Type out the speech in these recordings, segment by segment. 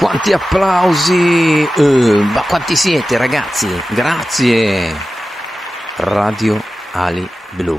Quanti applausi! Uh, ma quanti siete ragazzi? Grazie! Radio Ali Blu.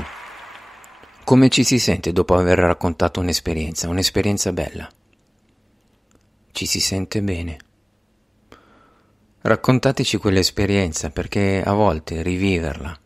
Come ci si sente dopo aver raccontato un'esperienza, un'esperienza bella? Ci si sente bene. Raccontateci quell'esperienza perché a volte riviverla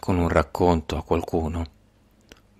con un racconto a qualcuno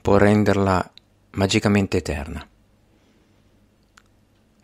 può renderla magicamente eterna.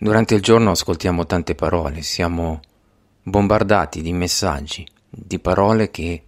Durante il giorno ascoltiamo tante parole, siamo bombardati di messaggi, di parole che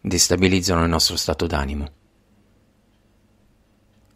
destabilizzano il nostro stato d'animo.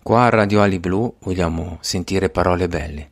Qua a Radio Ali Blu vogliamo sentire parole belle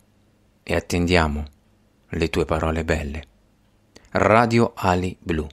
e attendiamo le tue parole belle. Radio Ali Blu,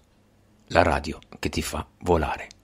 la radio che ti fa volare.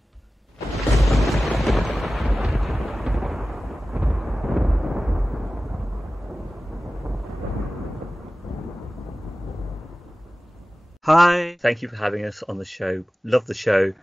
Hi, thank you for having us on the show. Love the show.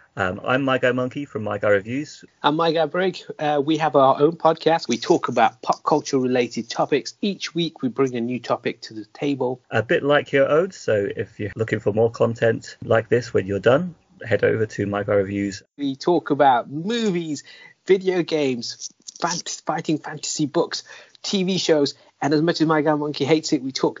Um, I'm My Guy Monkey from My Guy Reviews. I'm My Guy Brig. Uh, we have our own podcast. We talk about pop culture related topics. Each week we bring a new topic to the table. A bit like your own. So if you're looking for more content like this when you're done, head over to My Guy Reviews. We talk about movies, video games, fant- fighting fantasy books, TV shows, and as much as My Guy Monkey hates it, we talk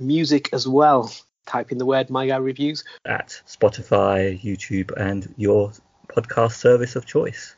music as well. Type in the word My Guy Reviews at Spotify, YouTube, and your podcast service of choice.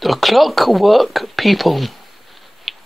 The Clockwork People.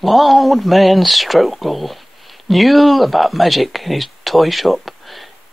Wild Man Strokle knew about magic in his toy shop.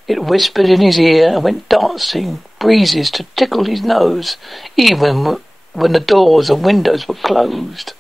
It whispered in his ear and went dancing breezes to tickle his nose, even when the doors and windows were closed.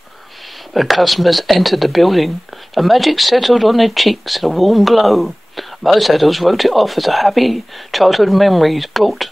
The customers entered the building. The magic settled on their cheeks in a warm glow. Most adults wrote it off as a happy childhood memories brought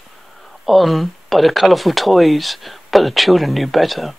on by the colourful toys, but the children knew better.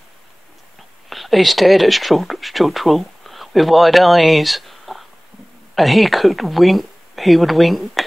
They stared at Strutzel with wide eyes, and he could wink. He would wink.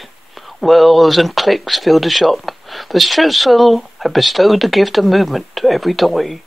Whirls and clicks filled the shop, for Strutzel had bestowed the gift of movement to every toy.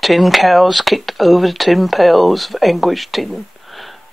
Tin cows kicked over the tin pails of anguished tin.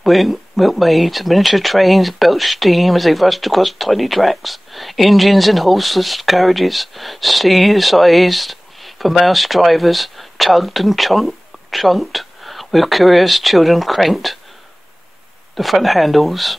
Milkmaids, miniature trains belched steam as they rushed across tiny tracks. Engines and horseless carriages, sea-sized for mouse drivers, chugged and chunk, chunked, with curious children cranked the front handles.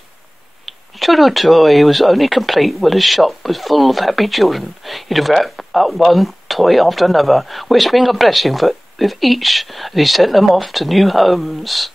Children's toy was only complete when the shop was full of happy children. He'd wrap up one toy after another, whispering a blessing for with each as he sent them off to new homes.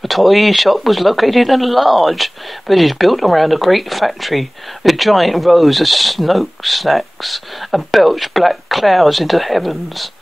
The toy shop was located in a large village built around a great factory with giant rows of snow snacks and belched black clouds into the heavens.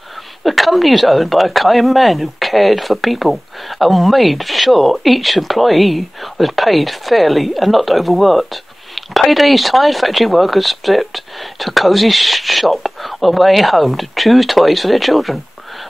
The company was owned by a kind man who cared for people and made sure each employee was paid fairly and not overworked. Paydays tired factory workers stepped to a cozy shop on the way home to choose toys for their children.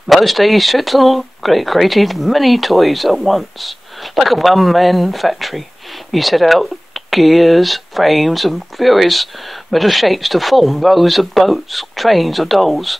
Most days, Schitzel created many toys at once. Like a one-man factory, he set out gears, frames, and various metal shapes to form rows of boats, trains, or dolls.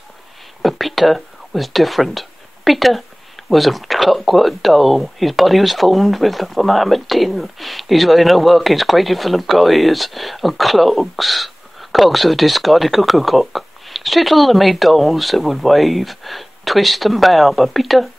But Peter was different. Peter was a clockwork doll. His body was formed with from hammered tin. His inner workings created from the gears and clogs, cogs of a discarded cuckoo clock. Stittle made dolls that would wave, twist, and bow, but Peter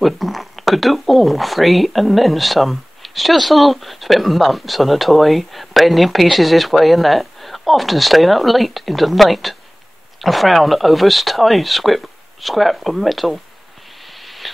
would could do all three and then some. Stitzel spent months on a toy, bending pieces this way and that, often staying up late into the night, and frown over his tie script scrap of metal.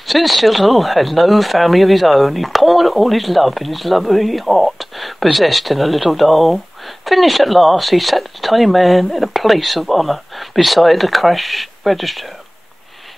Since Stitzel had no family of his own, he poured all his love in his lovely heart, possessed in a little doll. Finished at last, he sat the tiny man in a place of honour beside the cash register.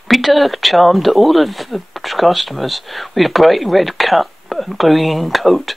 Peter charmed all of the customers with bright red cap and green coat.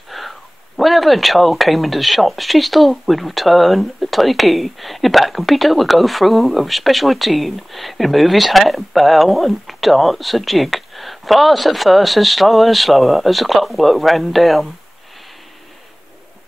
Whenever a child came into the shop, Stitzel would return the tiny key in back, and Peter would go through a special routine. He'd move his hat, bow, and dance a jig, fast at first and slower and slower as the clockwork ran down.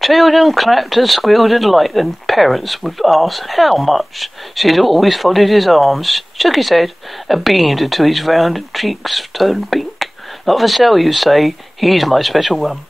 Children clapped and squealed in delight, and parents would ask how much. She always folded his arms, shook his head, and beamed until his round cheeks turned pink. Not for sale, you say. He's my special one.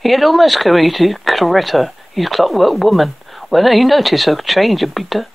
He had almost created Coretta, his clockwork woman, when he noticed a change in Peter.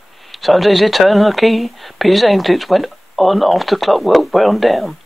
Sometimes he turned the key. Peter's antics went on after clockwork wound down.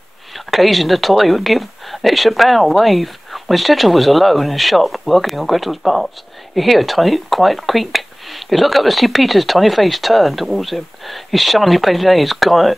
Occasionally the toy would give an extra bow, wave. When Stitchell was alone in the shop, working on Gretel's parts, he'd hear a tiny, quiet creak. He'd look up to see Peter's tiny face turned towards him, his shiny painted eyes,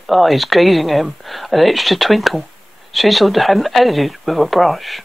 eyes gazing at him, an extra twinkle. Stitchell hadn't edited with a brush.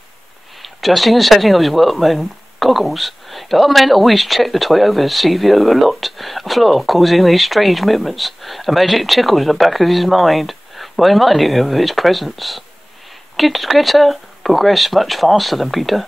Adjusting the setting of his workman goggles, the old man always checked the toy over to see if he overlooked a flaw causing these strange movements. A magic tickled in the back of his mind, reminding him of its presence. Did Greta progressed much faster than Peter,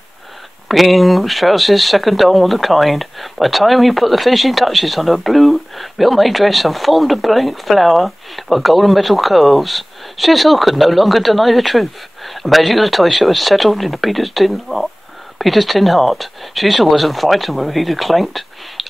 being Strauss's second doll of the kind. By the time he put the finishing touches on her blue milk-maid dress and formed a blank flower of golden metal curls, Cecil could no longer deny the truth. The magic of the toy shop had settled into Peter's tin heart. Peter's tin heart. Cecil wasn't frightened when he clanked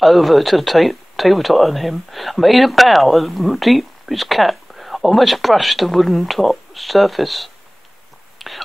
over to the ta- tabletop on him and made a bow and deep his cap almost brushed the wooden top surface.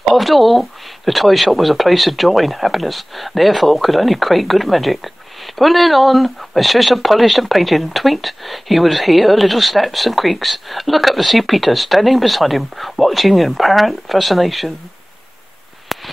After all, the toy shop was a place of joy and happiness, and therefore could only create good magic. From then on, when Sister polished and painted and tweaked, he would hear little snaps and creaks, and look up to see Peter standing beside him, watching in apparent fascination.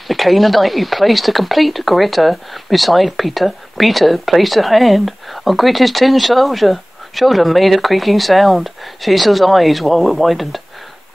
The came a night he placed a complete Greta beside Peter. Peter placed a hand on Greta's tin shoulder. Shoulder made a creaking sound. Cecil's eyes widened.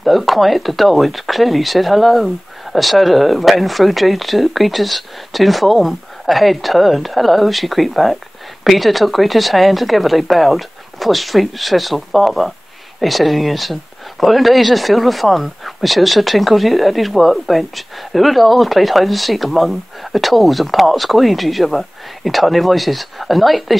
Though quiet, the doll had clearly said hello. A shudder uh, ran through Greta's to inform. Her head turned. Hello, she creaked back. Peter took Greta's hand. Together they bowed before Street Cecil. Father, they said in unison. Following days were filled with fun, when Cecil tinkled at his workbench. The little dolls played hide and seek among the tools and parts, calling to each other in tiny voices. At night they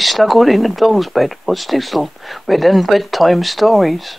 snuggled in the doll's bed, while Stixel read them bedtime stories.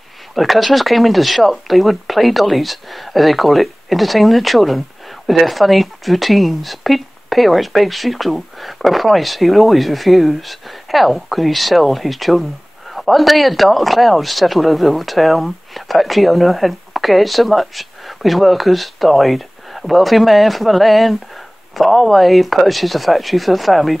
When customers came into the shop, they would play dollies, as they call it, entertaining the children with their funny routines. Pete parents begged Stixel for a price he would always refuse. How could he sell his children? One day a dark cloud settled over the town. Factory owner had cared so much for his workers died. A wealthy man from a land far away purchased a factory for the family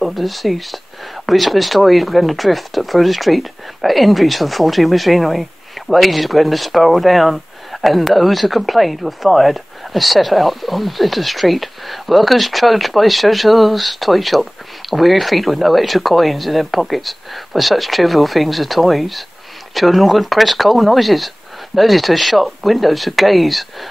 of the deceased. Whispered stories began to drift through the street about injuries from faulty machinery. Wages began to spiral down, and those who complained were fired and set out into the street. Workers trudged by Cecil's toy shop, weary feet with no extra coins in their pockets for such trivial things as toys. Children could press cold noises, noses to shop windows to gaze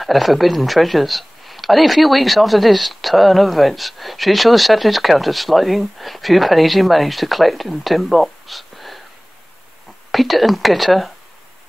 at the forbidden treasures. Only a few weeks after this turn of events, Cecil sat at his counter, sliding few pennies he managed to collect in a tin box. Peter and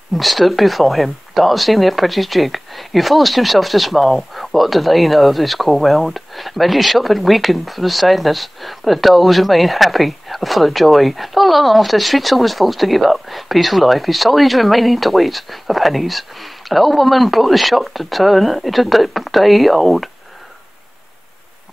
Greta stood before him, dancing their prettiest jig. He forced himself to smile. What did they know of this cruel world? The magic shop had weakened from the sadness, but the dolls remained happy and full of joy. Not long after, Stritzel was forced to give up peaceful life. He sold his remaining toys for pennies. An old woman brought the shop to turn into a day-old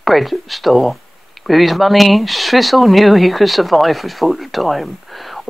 bread store. With his money, Stritzel knew he could survive for a short time.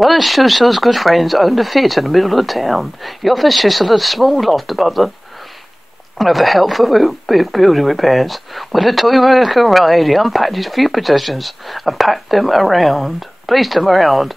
One of Schussel's good friends owned a theatre in the middle of the town. He offered Schissel a small loft above the of help for building repairs. When the toy worker arrived, he unpacked his few possessions and packed them around, placed them around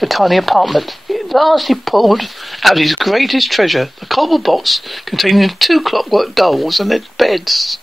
the tiny apartment. At last he pulled out his greatest treasure, a cobble box containing two clockwork dolls and their beds.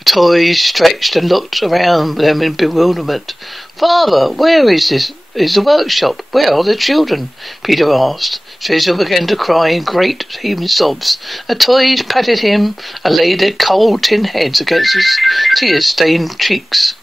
The toys stretched and looked around them in bewilderment. Father, where is this? Is the workshop? Where are the children? Peter asked. Cecil began to cry in great heaving sobs. The toys patted him and laid their cold tin heads against his tear-stained cheeks.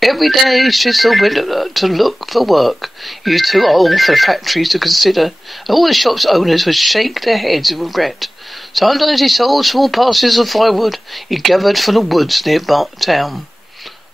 Every day Cecil went to look for work. He was too old for factories to consider, and all the shop's owners would shake their heads in regret. Sometimes he sold small parcels of firewood he gathered from the woods near town.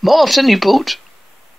More often he brought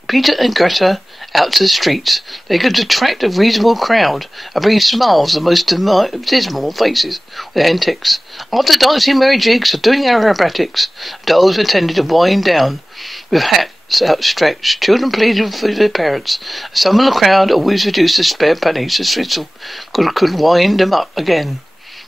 Peter and Greta out to the streets. They could attract a reasonable crowd and bring smiles to the most dismal faces with antics. After dancing merry jigs or doing aerobatics, dolls were tended to wind down with hats outstretched. Children pleaded for their parents. Some in the crowd always reduced the spare pennies to Switzel could, could wind them up again.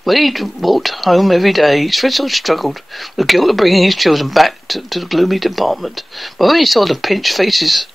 When he walked home every day, Switzel struggled with the guilt of bringing his children back to, to the gloomy department. But when he saw the pinched faces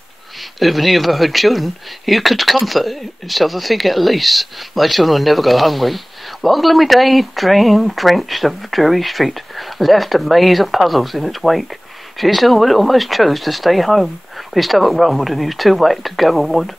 of any her children, he could comfort himself and think at least my children will never go hungry. One gloomy day, drain drenched the dreary street, left a maze of puzzles in its wake. Cecil would almost chose to stay home, but his stomach rumbled and he was too wet to gather wood,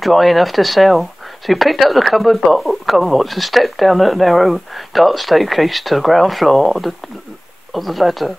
dry enough to sell. So he picked up the cupboard, bo- cupboard box and stepped down the narrow, dark staircase to the ground floor of the, of the latter.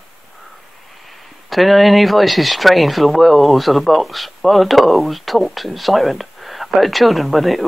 Tiny voices strained for the walls of the box, while the was talked in excitement about children when they,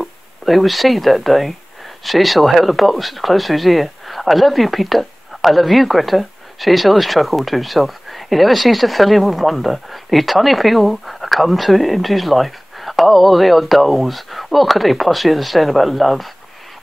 they would see that day. Cecil held the box close to his ear. I love you, Peter. I love you, Greta. Cecil chuckled to himself. He never ceased to fill him with wonder. These tiny people had come to, into his life. Oh, they are dolls. What could they possibly understand about love?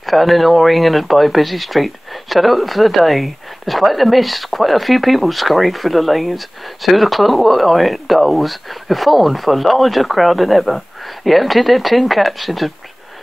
Found an O-ring in a by busy street, set out for the day. Despite the mist, quite a few people scurried through the lanes. So the clockwork dolls were formed for a larger crowd than ever. They emptied their tin caps into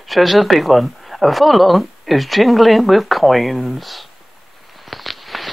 Treasure's big one, and before long it was jingling with coins.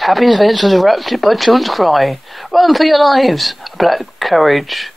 Happy events was erupted by children's cry. Run for your lives! A black carriage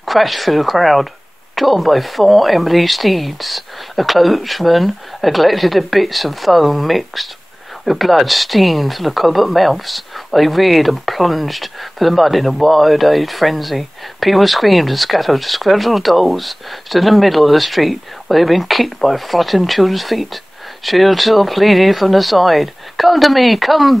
crashed through the crowd, drawn by four empty steeds. The coachman had collected the bits of foam mixed with blood steamed from the cobalt mouths while he reared and plunged through the mud in a wild-eyed frenzy. People screamed and scattered. Squadrons dolls stood in the middle of the street where they had been kicked by frightened children's feet. Children pleaded from the side, Come to me, come,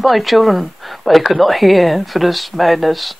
my children. But they could not hear for this madness.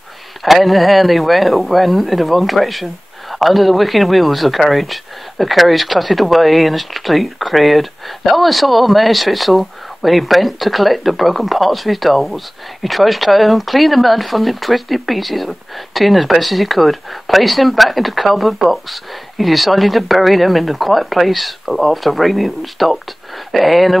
Hand in hand they ran, ran in the wrong direction. Under the wicked wheels of the carriage, the carriage clattered away and the street cleared. No one saw old man Switzel when he bent to collect the broken parts of his dolls. He trudged home, cleaned the mud from the twisted pieces of tin as best as he could, placed them back into the cardboard box. He decided to bury them in a quiet place after raining stopped. The air in the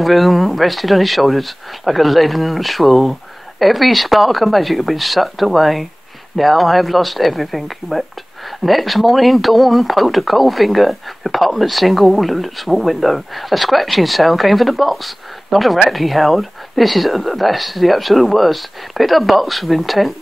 room rested on his shoulders like a leaden shroud. Every spark of magic had been sucked away. Now I have lost everything, he wept. Next morning, Dawn poked a cold finger the apartment's single small window. A scratching sound came from the box. Not a rat, he howled. This is uh, that's the absolute worst. Picked up box with intent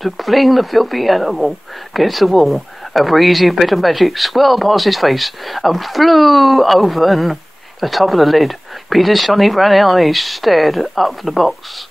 to fling the filthy animal against the wall. A breezy bit of magic swirled past his face and flew over the top of the lid. Peter's shiny brown eyes stared up from the box.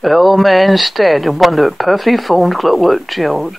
The old man stared in wonder at perfectly formed clockwork shield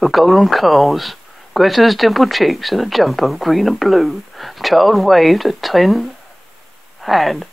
with golden curls, Greta's dimpled cheeks in a jumper of green and blue. The child waved a tin hand.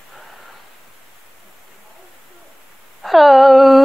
Hello!